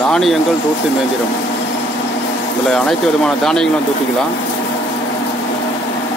தானியங்கள் தூத்து மேந்திரம் இதில் அனைத்து விதமான தானியங்களும் தூத்திக்கலாம்.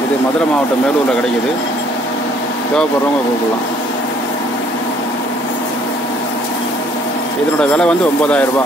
இது மதுரை மாவட்டம் மேலூரில் கிடைக்குது. தேவைப்படுறவங்க கூப்பிடலாம் இதனோட விலை வந்து ஒம்பதாயிரம் ரூபா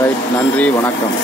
ரைட் நன்றி வணக்கம்.